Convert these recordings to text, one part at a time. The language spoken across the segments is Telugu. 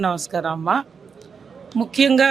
నమస్కారం అమ్మ. ముఖ్యంగా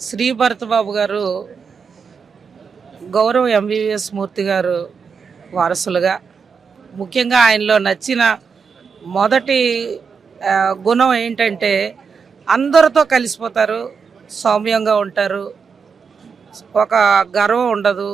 శ్రీ భరతబాబు గారు గౌరవ ఎంబీబీఎస్ మూర్తి గారు వారసులుగా ముఖ్యంగా ఆయనలో నచ్చిన మొదటి గుణం ఏంటంటే అందరితో కలిసిపోతారు సౌమ్యంగా ఉంటారు ఒక గర్వం ఉండదు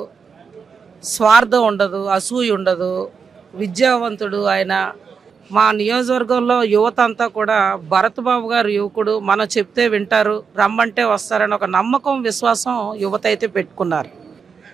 స్వార్థం ఉండదు అసూయ ఉండదు విద్యావంతుడు ఆయన మా నియోజకవర్గంలో యువత అంతా కూడా భరత్ బాబు గారు యువకుడు మనం చెప్తే వింటారు రమ్మంటే వస్తారని ఒక నమ్మకం విశ్వాసం యువత అయితే పెట్టుకున్నారు.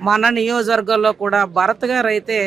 మన నియోజకవర్గంలో కూడా భరత్ గారు అయితే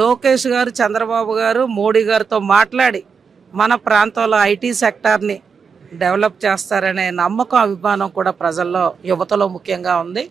లోకేష్ గారు చంద్రబాబు గారు మోడీ గారితో మాట్లాడి మన ప్రాంతంలో ఐటీ సెక్టార్ని డెవలప్ చేస్తారనే నమ్మకం అభిమానం కూడా ప్రజల్లో యువతలో ముఖ్యంగా ఉంది.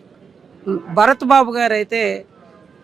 భరత్ బాబు గారు అయితే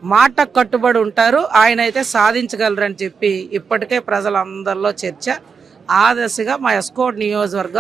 మాట కట్టుబడి ఉంటారు. ఆయన అయితే సాధించగలరని చెప్పి ఇప్పటికే ప్రజలందరిలో చర్చ. ఆ దశగా మా ఎస్కోట్ నియోజకవర్గం